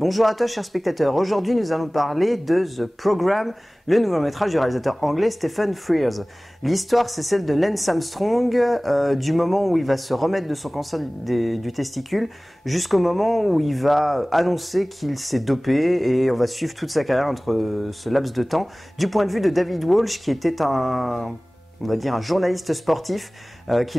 Bonjour à toi chers spectateurs, aujourd'hui nous allons parler de The Program, le nouveau métrage du réalisateur anglais Stephen Frears. L'histoire c'est celle de Lance Armstrong euh, du moment où il va se remettre de son cancer du, testicule jusqu'au moment où il va annoncer qu'il s'est dopé et on va suivre toute sa carrière entre ce laps de temps du point de vue de David Walsh qui était un on va dire un journaliste sportif euh, qui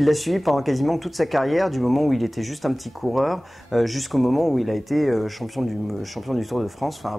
l'a suivi pendant quasiment toute sa carrière, du moment où il était juste un petit coureur euh, jusqu'au moment où il a été euh, champion, du, champion du Tour de France. Enfin.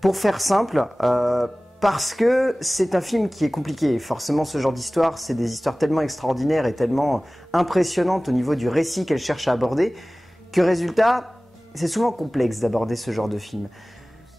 Pour faire simple, parce que c'est un film qui est compliqué. Forcément, ce genre d'histoire, c'est des histoires tellement extraordinaires et tellement impressionnantes au niveau du récit qu'elle cherche à aborder, que résultat, c'est souvent complexe d'aborder ce genre de film.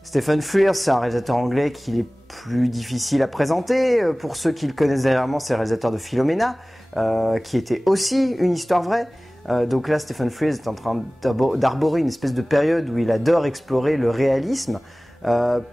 Stephen Frears, c'est un réalisateur anglais qui est plus difficile à présenter. Euh, pour ceux qui le connaissent dernièrement, c'est le réalisateur de Philomena, euh, qui était aussi une histoire vraie. Euh, donc là, Stephen Frears est en train d'arborer une espèce de période où il adore explorer le réalisme.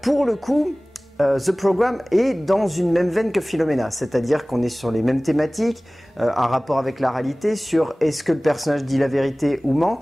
pour le coup, The Program est dans une même veine que Philomena, c'est-à-dire qu'on est sur les mêmes thématiques, un rapport avec la réalité, sur est-ce que le personnage dit la vérité ou ment.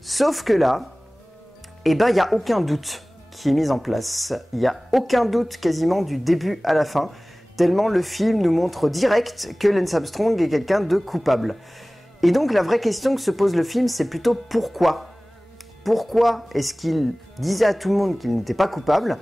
Sauf que là, eh ben, il n'y a aucun doute qui est mise en place. Il n'y a aucun doute quasiment du début à la fin, tellement le film nous montre direct que Lance Armstrong est quelqu'un de coupable. Et donc la vraie question que se pose le film, c'est plutôt pourquoi? Pourquoi est-ce qu'il disait à tout le monde qu'il n'était pas coupable?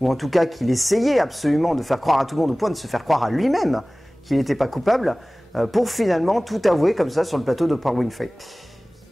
Ou en tout cas qu'il essayait absolument de faire croire à tout le monde au point de se faire croire à lui-même qu'il n'était pas coupable, euh, pour finalement tout avouer comme ça sur le plateau de Winfrey.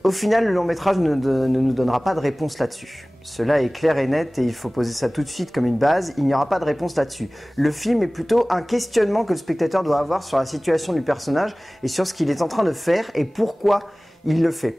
Au final, le long métrage ne, nous donnera pas de réponse là-dessus. Cela est clair et net et il faut poser ça tout de suite comme une base. Il n'y aura pas de réponse là-dessus. Le film est plutôt un questionnement que le spectateur doit avoir sur la situation du personnage et sur ce qu'il est en train de faire et pourquoi il le fait.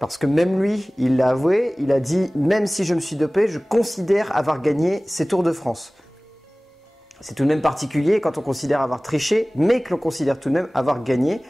Parce que même lui, il l'a avoué, il a dit même si je me suis dopé, je considère avoir gagné ces Tours de France. C'est tout de même particulier quand on considère avoir triché, mais que l'on considère tout de même avoir gagné.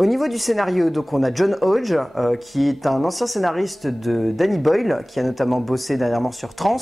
Au niveau du scénario, on a John Hodge, euh, qui est un ancien scénariste de Danny Boyle, qui a notamment bossé dernièrement sur Trans,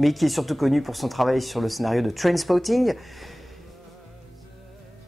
mais qui est surtout connu pour son travail sur le scénario de Trainspotting.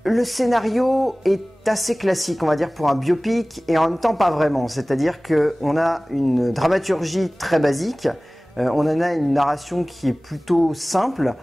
Le scénario est assez classique, on va dire, pour un biopic, et en même temps pas vraiment. C'est-à-dire qu'on a une dramaturgie très basique, euh, on en a une narration qui est plutôt simple,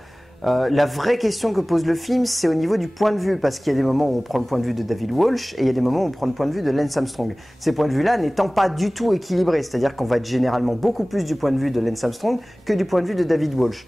euh, la vraie question que pose le film, c'est au niveau du point de vue, parce qu'il y a des moments où on prend le point de vue de David Walsh et il y a des moments où on prend le point de vue de Lance Armstrong. Ces points de vue-là n'étant pas du tout équilibrés, c'est-à-dire qu'on va être généralement beaucoup plus du point de vue de Lance Armstrong que du point de vue de David Walsh.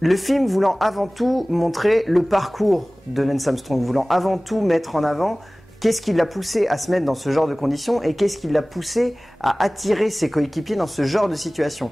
Le film voulant avant tout montrer le parcours de Lance Armstrong, voulant avant tout mettre en avant qu'est-ce qui l'a poussé à se mettre dans ce genre de conditions et qu'est-ce qui l'a poussé à attirer ses coéquipiers dans ce genre de situation.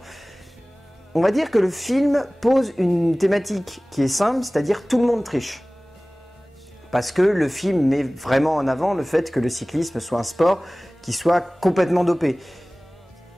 On va dire que le film pose une thématique qui est simple, c'est-à-dire tout le monde triche. Parce que le film met vraiment en avant le fait que le cyclisme soit un sport qui soit complètement dopé.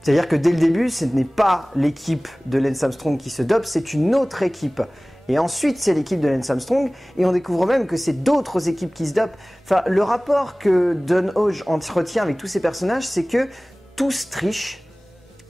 C'est-à-dire que dès le début, ce n'est pas l'équipe de Lance Armstrong qui se dope, c'est une autre équipe. Et ensuite, c'est l'équipe de Lance Armstrong, et on découvre même que c'est d'autres équipes qui se dopent. Enfin, le rapport que Don Hodge entretient avec tous ces personnages, c'est que tous trichent,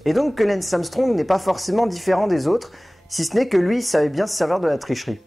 et donc que Lance Armstrong n'est pas forcément différent des autres, si ce n'est que lui savait bien se servir de la tricherie.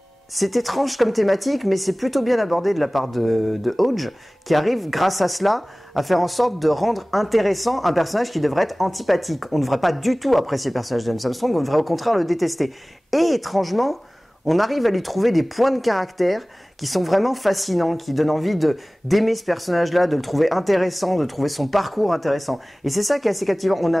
C'est étrange comme thématique, mais c'est plutôt bien abordé de la part de, Hodge, qui arrive grâce à cela à faire en sorte de rendre intéressant un personnage qui devrait être antipathique. On ne devrait pas du tout apprécier le personnage de Lance Armstrong, on devrait au contraire le détester. Et étrangement, on arrive à lui trouver des points de caractère qui sont vraiment fascinants, qui donnent envie d'aimer ce personnage-là, de le trouver intéressant, de trouver son parcours intéressant. Et c'est ça qui est assez captivant. On a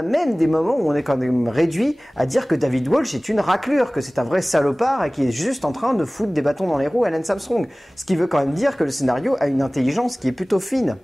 même des moments où on est quand même réduit à dire que David Walsh est une raclure, que c'est un vrai salopard et qui est juste en train de foutre des bâtons dans les roues à Lance Armstrong. Ce qui veut quand même dire que le scénario a une intelligence qui est plutôt fine.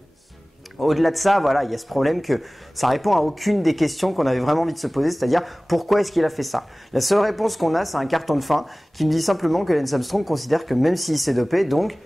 Au-delà de ça, voilà, il y a ce problème que ça répond à aucune des questions qu'on avait vraiment envie de se poser, c'est-à-dire pourquoi est-ce qu'il a fait ça? La seule réponse qu'on a, c'est un carton de fin qui nous dit simplement que Lance Armstrong considère que même s'il s'est dopé, donc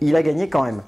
il a gagné quand même.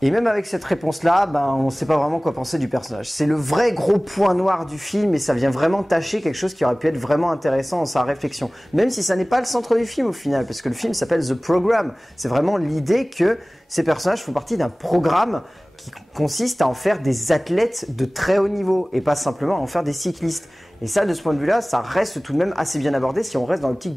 Et même avec cette réponse-là, ben, on ne sait pas vraiment quoi penser du personnage. C'est le vrai gros point noir du film et ça vient vraiment tâcher quelque chose qui aurait pu être vraiment intéressant dans sa réflexion. Même si ça n'est pas le centre du film au final, parce que le film s'appelle The Program. C'est vraiment l'idée que ces personnages font partie d'un programme qui consiste à en faire des athlètes de très haut niveau et pas simplement à en faire des cyclistes. Et ça, de ce point de vue-là, ça reste tout de même assez bien abordé si on reste dans l'optique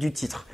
du titre.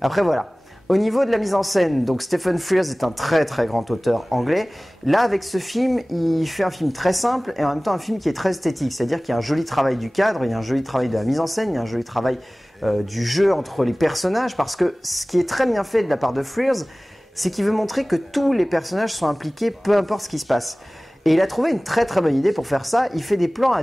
Après voilà, Au niveau de la mise en scène, donc Stephen Frears est un très très grand auteur anglais. Là, avec ce film, il fait un film très simple et en même temps un film qui est très esthétique. C'est-à-dire qu'il y a un joli travail du cadre, il y a un joli travail de la mise en scène, il y a un joli travail euh, du jeu entre les personnages. Parce que ce qui est très bien fait de la part de Frears, c'est qu'il veut montrer que tous les personnages sont impliqués, peu importe ce qui se passe. Et il a trouvé une très très bonne idée pour faire ça. Il fait des plans à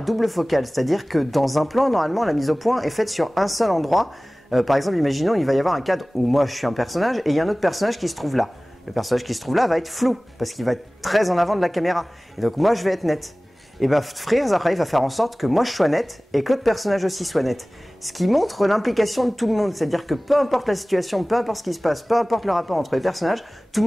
double focale, c'est-à-dire que dans un plan, normalement, la mise au point est faite sur un seul endroit. Euh, par exemple, imaginons, il va y avoir un cadre où moi je suis un personnage et il y a un autre personnage qui se trouve là. Le personnage qui se trouve là va être flou parce qu'il va être très en avant de la caméra. Et donc moi je vais être net. Et bien Frears après il va faire en sorte que moi je sois net et que l'autre personnage aussi soit net. Ce qui montre l'implication de tout le monde, c'est-à-dire que peu importe la situation, peu importe ce qui se passe, peu importe le rapport entre les personnages, tout le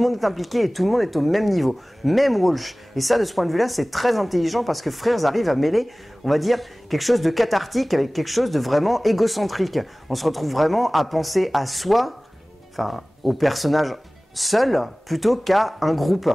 monde est impliqué et tout le monde est au même niveau, même Walsh. Et ça, de ce point de vue-là, c'est très intelligent parce que Frears arrive à mêler, on va dire, quelque chose de cathartique avec quelque chose de vraiment égocentrique. On se retrouve vraiment à penser à soi, enfin, au personnage seul, plutôt qu'à un groupe.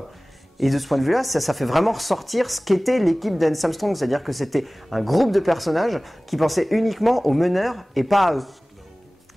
Et de ce point de vue-là, ça, fait vraiment ressortir ce qu'était l'équipe d'Anne Armstrong, c'est-à-dire que c'était un groupe de personnages qui pensaient uniquement aux meneurs et pas à eux.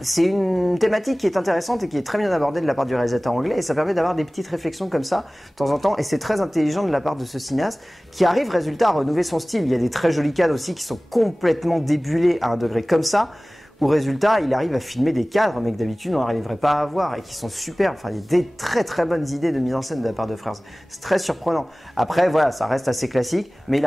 C'est une thématique qui est intéressante et qui est très bien abordée de la part du réalisateur anglais et ça permet d'avoir des petites réflexions comme ça de temps en temps et c'est très intelligent de la part de ce cinéaste qui arrive résultat à renouveler son style. Il y a des très jolis cadres aussi qui sont complètement débulés à un degré comme ça où résultat, il arrive à filmer des cadres, mais que d'habitude on n'arriverait pas à avoir et qui sont super. Enfin, des très très bonnes idées de mise en scène de la part de Frères. C'est très surprenant. Après, voilà, ça reste assez classique, mais il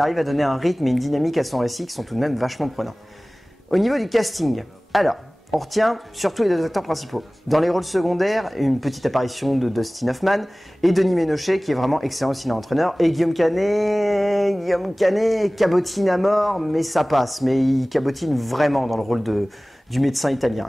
arrive à donner un rythme et une dynamique à son récit qui sont tout de même vachement prenants. Au niveau du casting, alors, on retient surtout les deux acteurs principaux. Dans les rôles secondaires, une petite apparition de Dustin Hoffman et Denis Ménochet, qui est vraiment excellent aussi dans l'entraîneur. Et Guillaume Canet, Guillaume Canet cabotine à mort, mais ça passe. Mais il cabotine vraiment dans le rôle de, du médecin italien.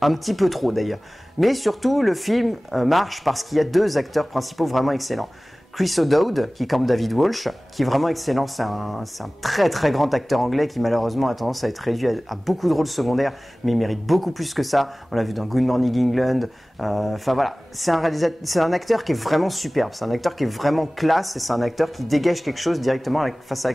un petit peu trop d'ailleurs. Mais surtout, le film euh, marche parce qu'il y a deux acteurs principaux vraiment excellents. Chris O'Dowd, qui comme David Walsh, qui est vraiment excellent. C'est un, très très grand acteur anglais qui malheureusement a tendance à être réduit à, beaucoup de rôles secondaires, mais il mérite beaucoup plus que ça. On l'a vu dans Good Morning England. Euh, enfin voilà, c'est un, c'est un acteur qui est vraiment superbe. C'est un acteur qui est vraiment classe et c'est un acteur qui dégage quelque chose directement face à la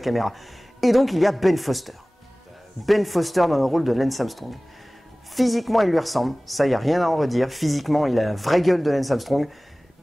caméra. Et donc il y a Ben Foster. Ben Foster dans le rôle de Lance Armstrong. Physiquement, il lui ressemble, ça, il n'y a rien à en redire. Physiquement, il a la vraie gueule de Lance Armstrong.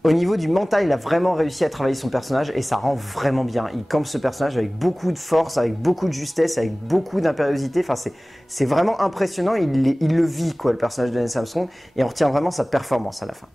Au niveau du mental, il a vraiment réussi à travailler son personnage et ça rend vraiment bien. Il campe ce personnage avec beaucoup de force, avec beaucoup de justesse, avec beaucoup d'impériosité. Enfin, c'est vraiment impressionnant. Il, le vit, quoi, le personnage de Lance Armstrong, et on retient vraiment sa performance à la fin.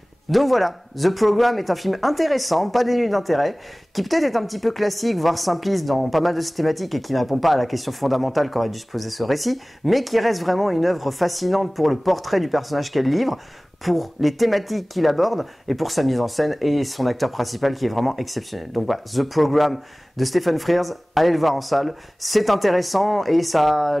Donc voilà, The Program est un film intéressant, pas dénué d'intérêt, qui peut-être est un petit peu classique, voire simpliste dans pas mal de ses thématiques et qui ne répond pas à la question fondamentale qu'aurait dû se poser ce récit, mais qui reste vraiment une œuvre fascinante pour le portrait du personnage qu'elle livre, pour les thématiques qu'il aborde et pour sa mise en scène et son acteur principal qui est vraiment exceptionnel. Donc voilà, The Program de Stephen Frears, allez le voir en salle, c'est intéressant et ça a,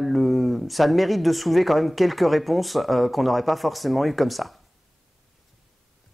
le, ça le mérite de soulever quand même quelques réponses euh, qu'on n'aurait pas forcément eu comme ça.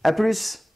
À plus